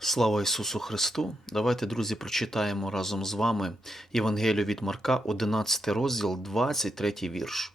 Слава Ісусу Христу! Давайте, друзі, прочитаємо разом з вами Євангелію від Марка, 11 розділ, 23 вірш.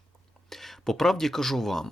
По правді кажу вам: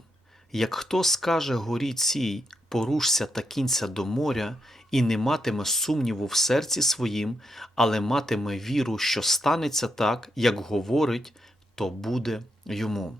як хто скаже горі цій, порушся та кінця до моря, і не матиме сумніву в серці своїм, але матиме віру, що станеться так, як говорить, то буде йому.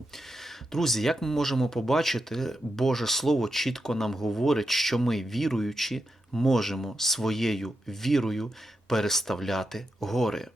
Друзі, як ми можемо побачити, Боже Слово чітко нам говорить, що ми, віруючи, можемо своєю вірою переставляти гори.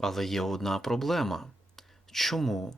Але є одна проблема. Чому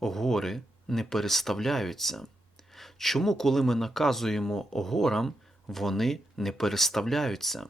гори не переставляються? Чому, коли ми наказуємо горам, вони не переставляються?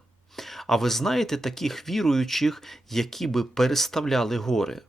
А ви знаєте таких віруючих, які би переставляли гори?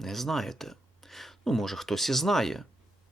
Не знаєте. Ну, може, хтось і знає.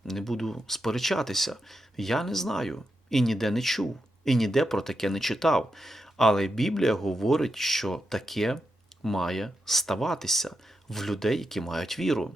Не буду сперечатися. Я не знаю і ніде не чув, і ніде про таке не читав. Але Біблія говорить, що таке має ставатися в людей, які мають віру.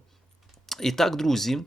І так, друзі,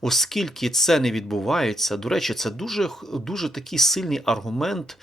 оскільки це не відбувається, до речі, це дуже, дуже такий сильний аргумент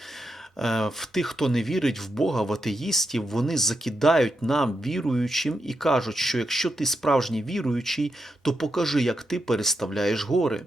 в тих, хто не вірить в Бога, в атеїстів, вони закидають нам віруючим і кажуть, що якщо ти справжній віруючий, то покажи, як ти переставляєш гори.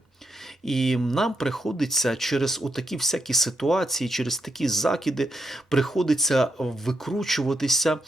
І нам приходиться через такі всякі ситуації, через такі закиди, приходиться викручуватися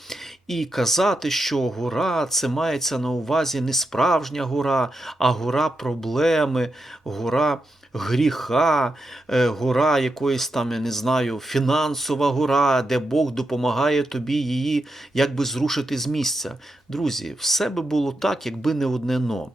і казати, що гора це мається на увазі не справжня гора, а гора проблеми, гора гріха, е, гора якоїсь там, я не знаю, фінансова гора, де Бог допомагає тобі її якби зрушити з місця. Друзі, все би було так, якби не одне но.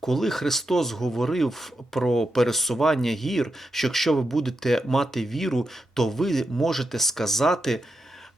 Коли Христос говорив про пересування гір, що якщо ви будете мати віру, то ви можете сказати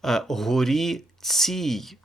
е, горі цій,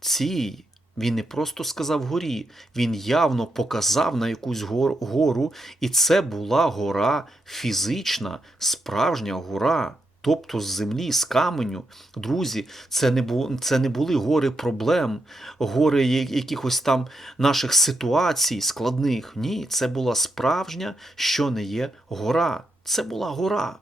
цій. Він не просто сказав горі, він явно показав на якусь гору, і це була гора фізична, справжня гора. Тобто з землі, з каменю, друзі, це не були, це не були гори проблем, гори якихось там наших ситуацій складних. Ні, це була справжня, що не є гора. Це була гора.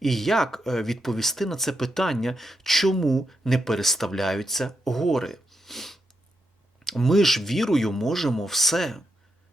І як відповісти на це питання, чому не переставляються гори? Ми ж вірою можемо все,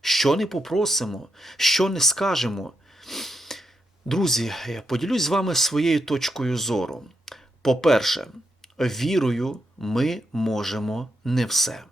що не попросимо, що не скажемо. Друзі, я поділюсь з вами своєю точкою зору. По-перше, вірою ми можемо не все.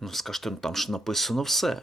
Ну, скажете, ну там ж написано все.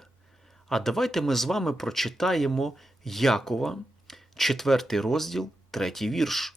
А давайте ми з вами прочитаємо Якова, 4 розділ, 3 вірш.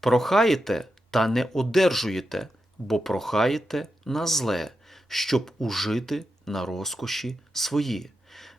Прохаєте та не одержуєте, бо прохаєте на зле, щоб ужити на розкоші свої.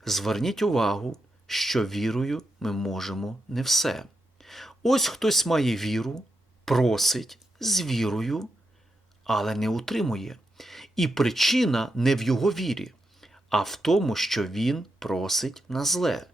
Зверніть увагу що вірою ми можемо не все. Ось хтось має віру, просить з вірою, але не утримує. І причина не в його вірі, а в тому, що він просить на зле.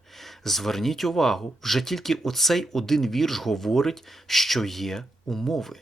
Зверніть увагу, вже тільки оцей один вірш говорить, що є умови.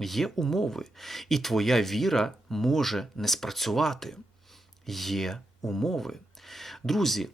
Є умови, і твоя віра може не спрацювати. Є умови. Друзі,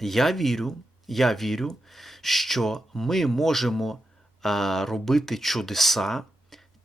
я вірю, я вірю, що ми можемо а, робити чудеса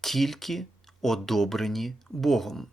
тільки одобрені Богом.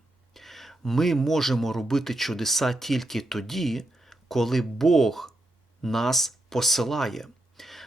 Ми можемо робити чудеса тільки тоді, коли Бог нас посилає.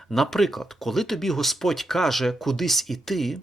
Наприклад, коли тобі Господь каже кудись іти,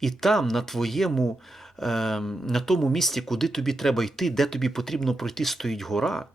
і там на твоєму, е, на тому місці, куди тобі треба йти, де тобі потрібно пройти, стоїть гора.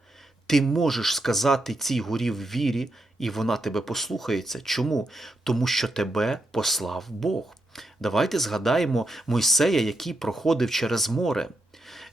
Ти можеш сказати цій горі в вірі, і вона тебе послухається. Чому? Тому що тебе послав Бог. Давайте згадаємо Мойсея, який проходив через море.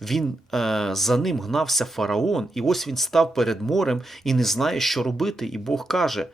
Він е, За ним гнався фараон, і ось він став перед морем і не знає, що робити. І Бог каже: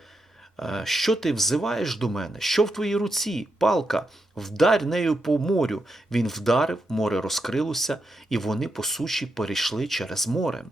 Що ти взиваєш до мене? Що в твоїй руці? Палка, вдарь нею по морю. Він вдарив, море розкрилося, і вони по суші перейшли через море.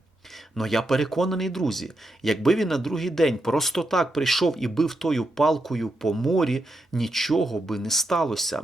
Но я переконаний, друзі, якби він на другий день просто так прийшов і бив тою палкою по морі, нічого би не сталося.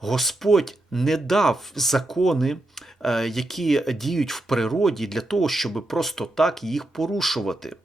Господь не дав закони, е, які діють в природі, для того, щоб просто так їх порушувати.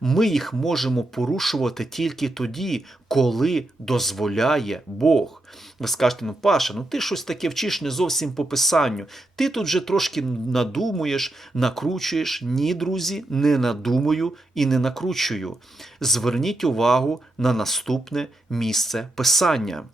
Ми їх можемо порушувати тільки тоді, коли дозволяє Бог. Ви скажете, ну Паша, ну ти щось таке вчиш не зовсім по писанню. Ти тут же трошки надумуєш, накручуєш. Ні, друзі, не надумую і не накручую. Зверніть увагу на наступне місце писання.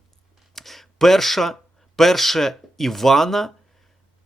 Перша, перше Івана,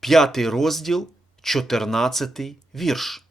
п'ятий розділ, 14 вірш.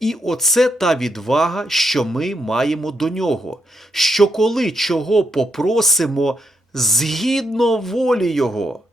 І оце та відвага, що ми маємо до нього, що коли чого попросимо згідно волі Його,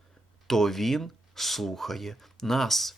то Він слухає нас.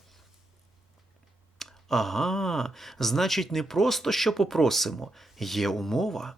Ага, значить, не просто що попросимо, є умова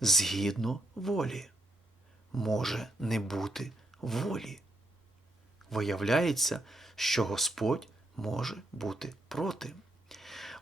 згідно волі. Може не бути волі. Виявляється, що Господь може бути проти.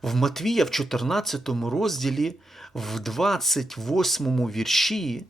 В Матвія в 14 розділі, в 28 вірші,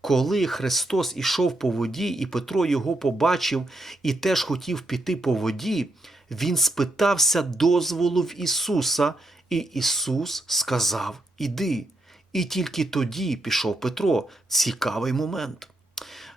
коли Христос ішов по воді, і Петро його побачив і теж хотів піти по воді, він спитався дозволу в Ісуса, і Ісус сказав: Іди. І тільки тоді пішов Петро. Цікавий момент.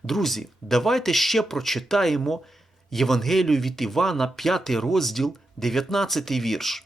Друзі, давайте ще прочитаємо Євангелію від Івана, 5 розділ, 19 вірш.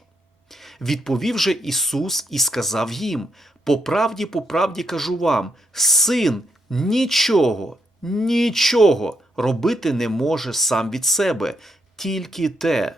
Відповів же Ісус і сказав їм: По правді, по правді кажу вам, син нічого, нічого робити не може сам від себе, тільки те,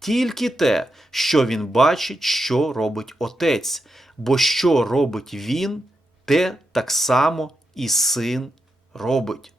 тільки те, що він бачить, що робить Отець, бо що робить він, те так само і син робить.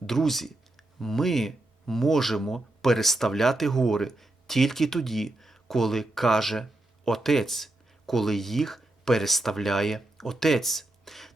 Друзі, ми можемо переставляти гори тільки тоді, коли каже Отець, коли їх переставляє Отець.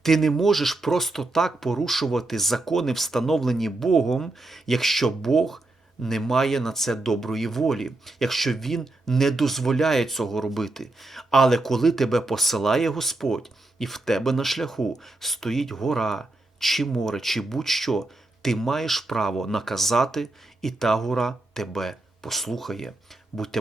Ти не можеш просто так порушувати закони, встановлені Богом, якщо Бог не має на це доброї волі, якщо Він не дозволяє цього робити. Але коли тебе посилає Господь, і в тебе на шляху стоїть гора, чи море, чи будь-що, ти маєш право наказати, і та гора тебе послухає. Будьте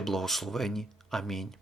благословені. Амінь.